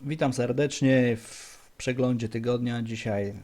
Witam serdecznie w przeglądzie tygodnia. Dzisiaj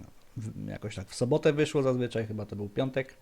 jakoś tak w sobotę wyszło, zazwyczaj chyba to był piątek.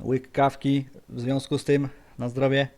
Łyk kawki w związku z tym na zdrowie.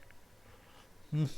Mm.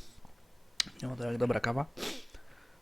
No to jak dobra kawa.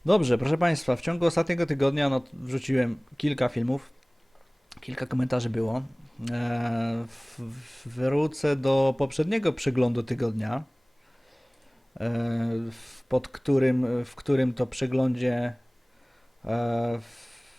Dobrze, proszę Państwa, w ciągu ostatniego tygodnia no, wrzuciłem kilka filmów, kilka komentarzy było. Eee, wrócę do poprzedniego przeglądu tygodnia, pod którym, w którym to przeglądzie e,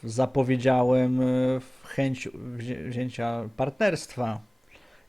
zapowiedziałem e, chęć wzię- wzięcia partnerstwa.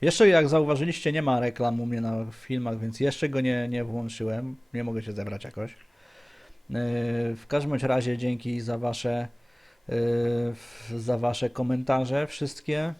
Jeszcze jak zauważyliście, nie ma reklam u mnie na filmach, więc jeszcze go nie, nie włączyłem. Nie mogę się zebrać jakoś. E, W każdym razie dzięki za wasze za wasze komentarze wszystkie.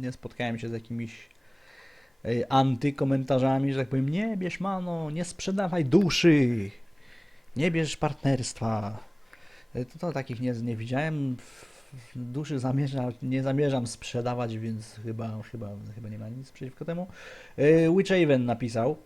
Nie spotkałem się z jakimiś antykomentarzami, że tak powiem, nie bierz mano, nie sprzedawaj duszy, nie bierz partnerstwa. E, To, to takich nie, nie widziałem. Duszy zamierza, nie zamierzam sprzedawać, więc chyba, chyba, chyba nie ma nic przeciwko temu. E, Witchaven napisał,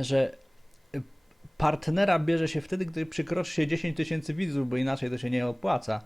że partnera bierze się wtedy, gdy przekroczy się 10 tysięcy widzów, bo inaczej to się nie opłaca.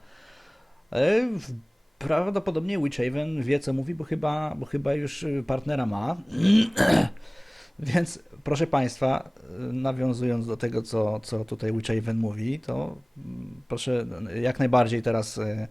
Prawdopodobnie Witchaven wie, co mówi, bo chyba, bo chyba już y, partnera ma. Więc proszę Państwa, y, nawiązując do tego, co, co tutaj Witchaven mówi, to mm, proszę jak najbardziej teraz y,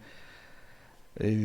y,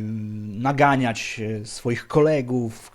naganiać y, swoich kolegów,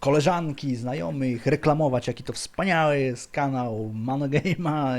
koleżanki, znajomych, reklamować, jaki to wspaniały jest kanał Manogama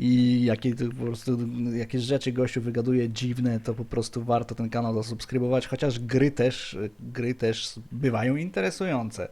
i, jakie po prostu, jakie rzeczy gościu wygaduje dziwne, to po prostu warto ten kanał zasubskrybować, chociaż gry też, gry też bywają interesujące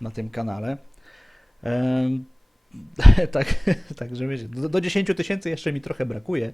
na tym kanale. Em, tak, także wiecie, do, do 10 tysięcy jeszcze mi trochę brakuje.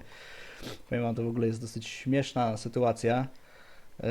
Powiem wam, to w ogóle jest dosyć śmieszna sytuacja. Eee,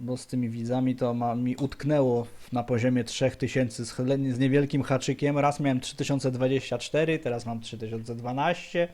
bo z tymi widzami to ma, mi utknęło na poziomie 3000 z, z niewielkim haczykiem. Raz miałem 3024, teraz mam 3012.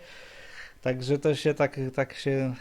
Także to się tak, tak się,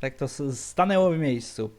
tak to stanęło w miejscu.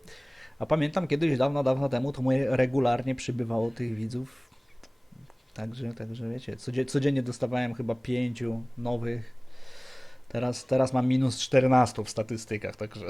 A pamiętam kiedyś, dawno, dawno temu, to moje regularnie przybywało tych widzów. Także, także wiecie, codzie- codziennie dostawałem chyba pięciu nowych. Teraz, teraz mam minus 14 w statystykach, także,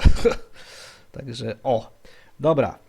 także o. Dobra.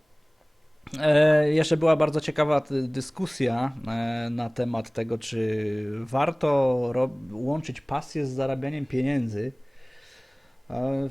E, jeszcze była bardzo ciekawa dyskusja e, na temat tego, czy warto łączyć pasję z zarabianiem pieniędzy. E,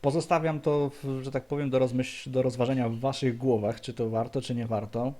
pozostawiam to, że tak powiem, do, do rozważenia w waszych głowach, czy to warto, czy nie warto.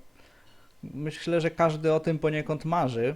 Myślę, że każdy o tym poniekąd marzy.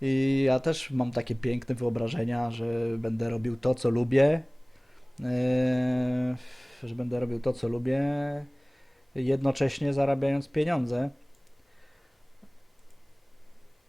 I ja też mam takie piękne wyobrażenia, że będę robił to, co lubię. e, że będę robił to, co lubię, jednocześnie zarabiając pieniądze.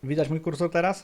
Widać mój kursor teraz?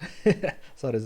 Sorry,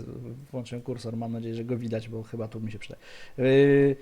włączyłem kursor, mam nadzieję, że go widać, bo chyba tu mi się przyda. Yy,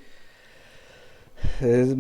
yy,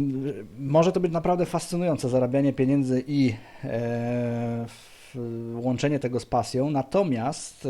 może to być naprawdę fascynujące zarabianie pieniędzy i w- łączenie tego z pasją, natomiast e,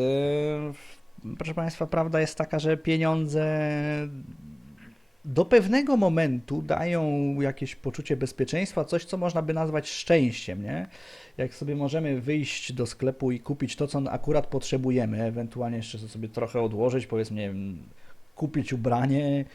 proszę Państwa, prawda jest taka, że pieniądze do pewnego momentu dają jakieś poczucie bezpieczeństwa, coś, co można by nazwać szczęściem, nie? Jak sobie możemy wyjść do sklepu i kupić to, co akurat potrzebujemy, ewentualnie jeszcze sobie trochę odłożyć, powiedzmy, nie wiem, kupić ubranie,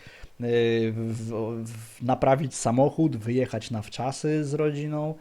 yy, w, w, naprawić samochód, wyjechać na wczasy z rodziną,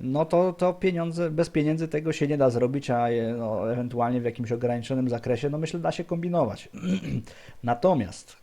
no to, to pieniądze, bez pieniędzy tego się nie da zrobić, a je, no, ewentualnie w jakimś ograniczonym zakresie, no myślę, da się kombinować. Natomiast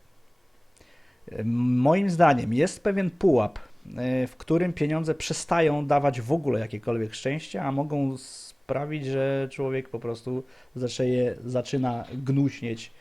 Moim zdaniem jest pewien pułap, e, w którym pieniądze przestają dawać w ogóle jakiekolwiek szczęście, a mogą sprawić, że człowiek po prostu zaczyna, zaczyna gnuśnieć,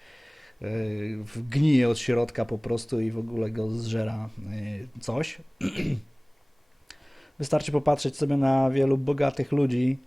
e, gnije od środka po prostu i w ogóle go zżera e, coś. Wystarczy popatrzeć sobie na wielu bogatych ludzi.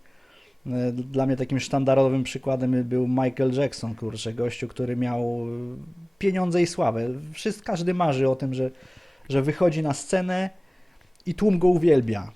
E, Dla mnie takim sztandarowym przykładem był Michael Jackson, kurczę, gościu, który miał pieniądze i sławę. Wszyscy, każdy marzy o tym, że, że wychodzi na scenę i tłum go uwielbia.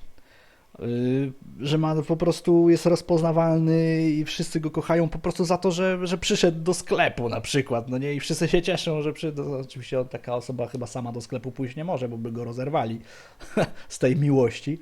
Yy, Że ma po prostu jest rozpoznawalny i wszyscy go kochają po prostu za to, że, że przyszedł do sklepu na przykład, no nie? I wszyscy się cieszą, że przyszedł. No, Oczywiście taka osoba chyba sama do sklepu pójść nie może, bo by go rozerwali z tej miłości.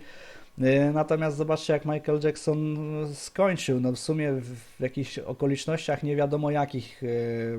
Y, Natomiast zobaczcie, jak Michael Jackson skończył. No w sumie w jakichś okolicznościach nie wiadomo jakich, y,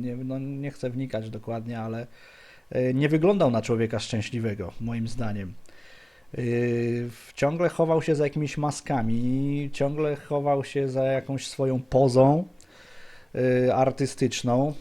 nie, no nie chcę wnikać dokładnie, ale y, nie wyglądał na człowieka szczęśliwego, moim zdaniem. Y, Ciągle chował się za jakimiś maskami, ciągle chował się za jakąś swoją pozą y, artystyczną.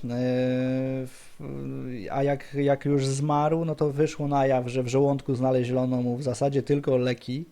y, A jak, jak już zmarł, no to wyszło na jaw, że w żołądku znaleziono mu w zasadzie tylko leki.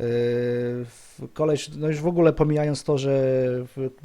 Y, Koleś, no już w ogóle pomijając to, że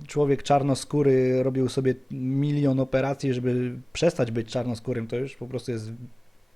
człowiek czarnoskóry robił sobie milion operacji, żeby przestać być czarnoskórym, to już po prostu jest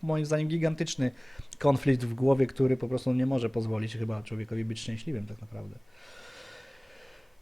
moim zdaniem gigantyczny konflikt w głowie, który po prostu nie może pozwolić chyba człowiekowi być szczęśliwym tak naprawdę.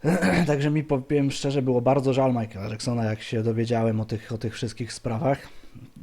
Także mi powiem szczerze, było bardzo żal Michaela Jacksona, jak się dowiedziałem o tych, o tych wszystkich sprawach.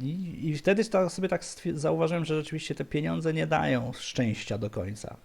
I, i wtedy sta- sobie tak zauważyłem, że rzeczywiście te pieniądze nie dają szczęścia do końca.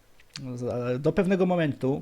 Do pewnego momentu,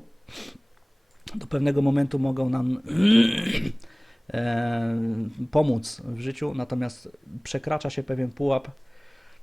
do pewnego momentu mogą nam e, pomóc w życiu, natomiast przekracza się pewien pułap,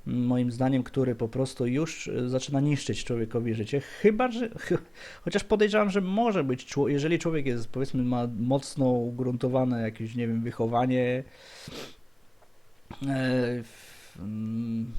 moim zdaniem, który po prostu już e, zaczyna niszczyć człowiekowi życie, chyba, że, chociaż podejrzewam, że może być, jeżeli człowiek jest, powiedzmy, ma mocno ugruntowane jakieś, nie wiem, wychowanie, e, mm,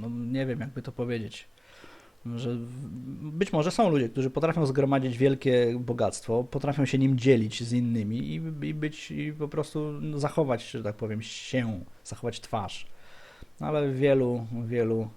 no nie wiem, jakby to powiedzieć, że być może są ludzie, którzy potrafią zgromadzić wielkie bogactwo, potrafią się nim dzielić z innymi i, i być, i po prostu zachować, że tak powiem, się, zachować twarz. Ale wielu, wielu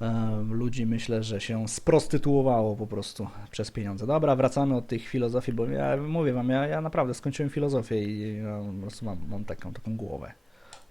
e, ludzi myślę, że się sprostytuowało po prostu przez pieniądze. Dobra, wracamy od tych filozofii, bo ja mówię wam, ja, ja naprawdę skończyłem filozofię i ja po prostu mam, mam taką, taką głowę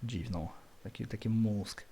dziwną, taki, taki mózg.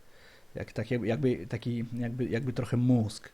Jak, takie, jakby, taki, jakby, jakby trochę mózg.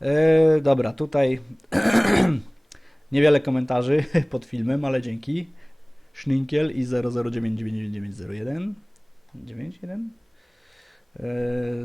E, dobra, tutaj niewiele komentarzy pod filmem, ale dzięki. Szninkiel i 00999901 91 e,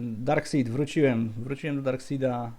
Darkseid, wróciłem, wróciłem do Darkseida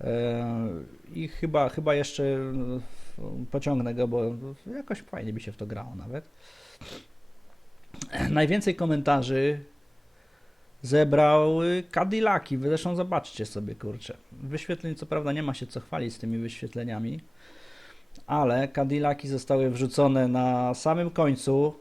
e, i chyba, chyba jeszcze e, pociągnę go, bo jakoś fajnie mi się w to grało nawet. Najwięcej komentarzy zebrały Cadillaki. Zresztą zobaczcie sobie, kurczę. Wyświetleń co prawda nie ma się co chwalić z tymi wyświetleniami, ale Cadillaki zostały wrzucone na samym końcu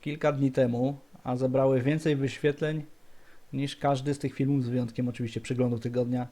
kilka dni temu, a zebrały więcej wyświetleń niż każdy z tych filmów, z wyjątkiem oczywiście przeglądu tygodnia,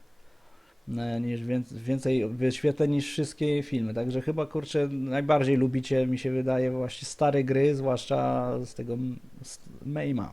e, niż wię- więcej wyświetleń niż wszystkie filmy. Także chyba kurczę, najbardziej lubicie, mi się wydaje, właśnie stare gry, zwłaszcza z tego z Mayma.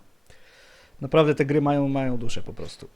Naprawdę te gry mają, mają duszę po prostu.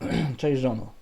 Cześć żono.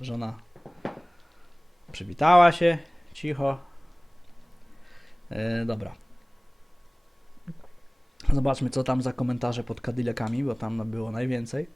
Żona przywitała się cicho. E, dobra. Zobaczmy, co tam za komentarze pod Cadillacami, bo tam było najwięcej.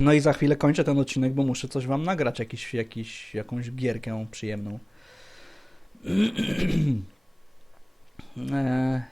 No i za chwilę kończę ten odcinek, bo muszę coś wam nagrać, jakiś, jakiś, jakąś gierkę przyjemną. e...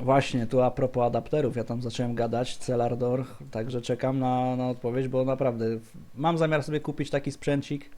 Właśnie, tu a propos adapterów, ja tam zacząłem gadać, Celardor, także czekam na, na odpowiedź, bo naprawdę mam zamiar sobie kupić taki sprzęcik.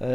E,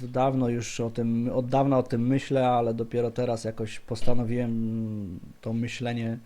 Dawno już o tym, od dawna o tym myślę, ale dopiero teraz jakoś postanowiłem to myślenie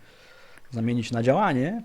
zamienić na działanie.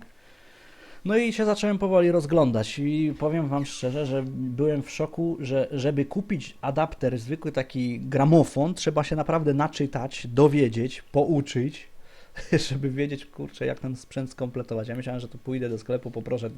No i się zacząłem powoli rozglądać i powiem Wam szczerze, że byłem w szoku, że żeby kupić adapter, zwykły taki gramofon, trzeba się naprawdę naczytać, dowiedzieć, pouczyć, żeby wiedzieć, kurczę, jak ten sprzęt skompletować. Ja myślałem, że tu pójdę do sklepu, poproszę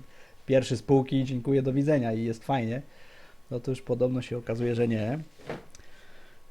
pierwszy z półki, dziękuję, do widzenia i jest fajnie. No to już podobno się okazuje, że nie.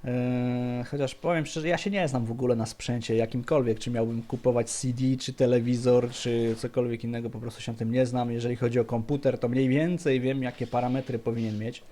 Eee, chociaż powiem szczerze, ja się nie znam w ogóle na sprzęcie jakimkolwiek, czy miałbym kupować CD, czy telewizor, czy cokolwiek innego, po prostu się tym nie znam. Jeżeli chodzi o komputer, to mniej więcej wiem, jakie parametry powinien mieć,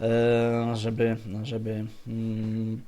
eee, żeby, żeby, mm,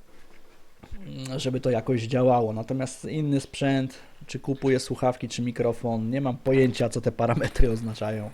żeby to jakoś działało. Natomiast inny sprzęt, czy kupuję słuchawki, czy mikrofon, nie mam pojęcia, co te parametry oznaczają.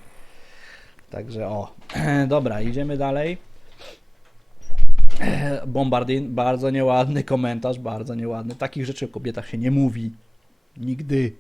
Także o, dobra, idziemy dalej. Bombardin, bardzo nieładny komentarz, bardzo nieładny. Takich rzeczy o kobietach się nie mówi. Nigdy.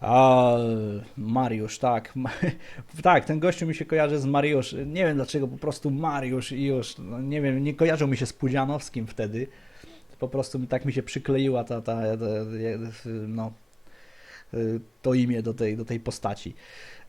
A Mariusz, tak. Tak, ten gościu mi się kojarzy z Mariusz. Nie wiem dlaczego, po prostu Mariusz i już. No, nie wiem, nie kojarzył mi się z Pudzianowskim wtedy. po prostu tak mi się przykleiła ta, ta, ta no, y, to imię do tej, do tej postaci.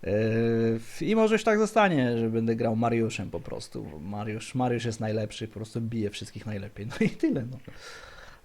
Y, I może już tak zostanie, że będę grał Mariuszem po prostu. Mariusz, Mariusz jest najlepszy, po prostu bije wszystkich najlepiej. No i tyle. No.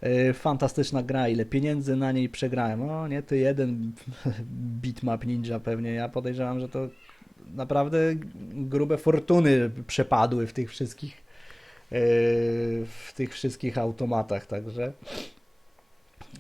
Y, Fantastyczna gra, ile pieniędzy na niej przegrałem. O, nie ty jeden bitmap ninja pewnie. Ja podejrzewam, że to naprawdę grube fortuny przepadły w tych wszystkich yy, w tych wszystkich automatach, także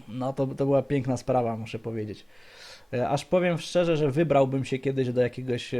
no to, to była piękna sprawa, muszę powiedzieć. E, Aż powiem szczerze, że wybrałbym się kiedyś do jakiegoś e,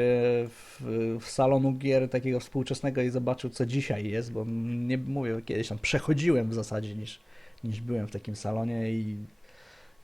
w, w salonu gier takiego współczesnego i zobaczył, co dzisiaj jest, bo nie mówię, kiedyś tam przechodziłem w zasadzie niż, niż byłem w takim salonie i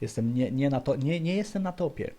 jestem nie, nie, na to, nie, nie jestem na topie.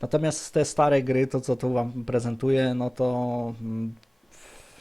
Natomiast te stare gry, to co tu Wam prezentuję, no to mm,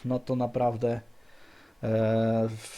no to naprawdę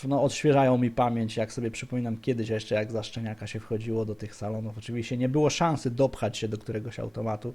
no, odświeżają mi pamięć, jak sobie przypominam kiedyś jeszcze, jak za szczeniaka się wchodziło do tych salonów. Oczywiście nie było szansy dopchać się do któregoś automatu,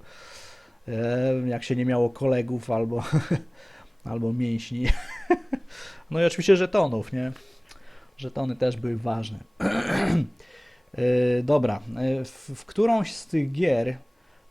e, jak się nie miało kolegów albo, albo mięśni. No i oczywiście żetonów, nie? Żetony też były ważne. E, Dobra, e, w, w którąś z tych gier,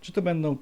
czy to będą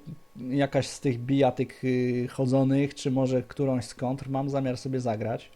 jakaś z tych bijatyk y, chodzonych, czy może którąś z kontr, mam zamiar sobie zagrać.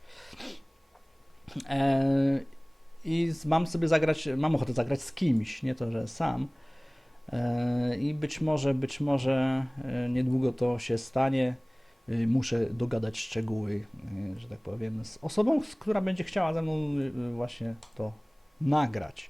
E, I mam sobie zagrać, mam ochotę zagrać z kimś, nie to, że sam. E, I być może, być może e, niedługo to się stanie. Muszę dogadać szczegóły, że tak powiem, z osobą, która będzie chciała ze mną właśnie to nagrać.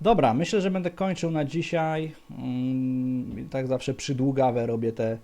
Dobra, myślę, że będę kończył na dzisiaj. Mm, Tak zawsze przydługawe robię te,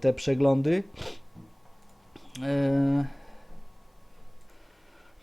te przeglądy. E,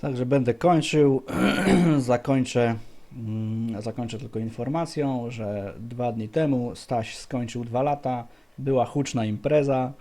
Także będę kończył. Zakończę, mm, zakończę tylko informacją, że dwa dni temu Staś skończył dwa lata. Była huczna impreza.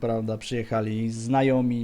Prawda, przyjechali znajomi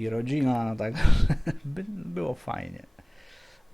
i rodzina, tak. By- Było fajnie.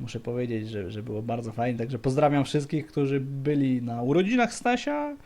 Muszę powiedzieć, że, że było bardzo fajnie. Także pozdrawiam wszystkich, którzy byli na urodzinach Stasia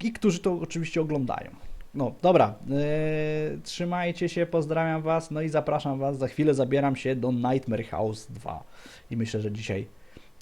i którzy to oczywiście oglądają. No, dobra. Yy, trzymajcie się, pozdrawiam Was. No i zapraszam Was. Za chwilę zabieram się do Nightmare House 2. I myślę, że dzisiaj,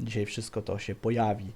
dzisiaj wszystko to się pojawi.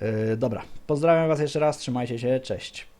Yy, dobra, pozdrawiam Was jeszcze raz. Trzymajcie się. Cześć.